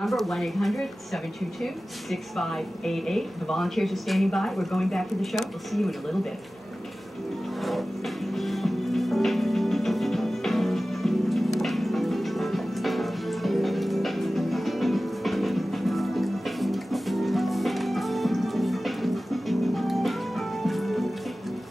Number 1-800-722-6588. The volunteers are standing by. We're going back to the show. We'll see you in a little bit.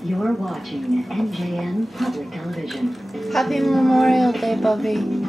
You're watching NJN Public Television. Happy Memorial Day, Bubby.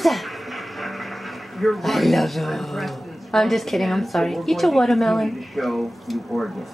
Who's that? You're right. love you. I'm just kidding, I'm sorry. but Eat going your watermelon. To show you organs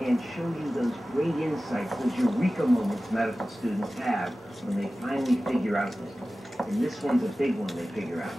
and show you those great insights, those eureka moments medical students have when they finally figure out things. And this one's a big one they figure out.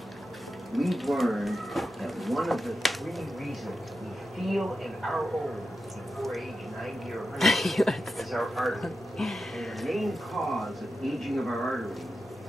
We've learned that one of the three reasons we feel and are old before age 90 or 100 is our arteries. And the main cause of aging of our arteries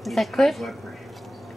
Is is that good? blood pressure.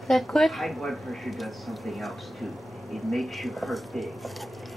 Is that good? High blood pressure does something else too. It makes you hurt big.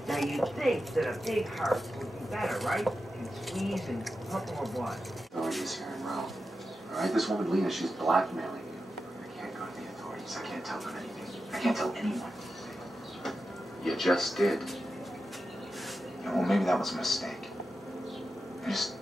Now you'd think that a big heart would be better, right? And squeeze and pump more blood. authorities here in Rome. All right, this woman Lena, she's blackmailing you. I can't go to the authorities. I can't tell them anything. I can't tell anyone. You just did. Yeah, well, maybe that was a mistake. I just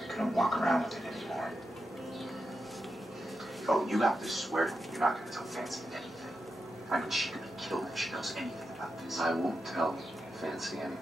I couldn't walk around with it anymore. Oh, you have to swear to me you're not going to tell Fancy anything. I mean, she could be killed if she knows anything about this. I won't tell Fancy anything.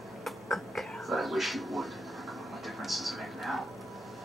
Good girl. But I wish you would. What difference does it make now?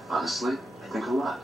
Honestly, I think a lot.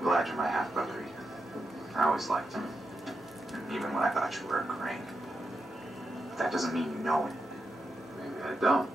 Glad you're my half brother, Ethan. I always liked him. And even when I thought you were a crank. But that doesn't mean you know it. Maybe I don't.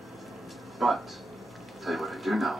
But, I'll tell you what I do know.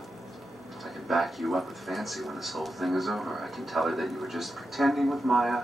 Back you up with Fancy when this whole thing is over. I can tell her that you were just pretending with Maya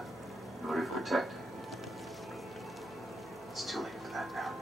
in order to protect her. It's too late for that now.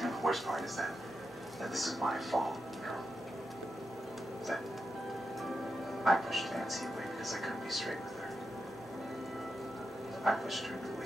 And the worst part is that, that this is my fault, know? That I pushed Fancy away because I couldn't be straight with her. I pushed her to waste.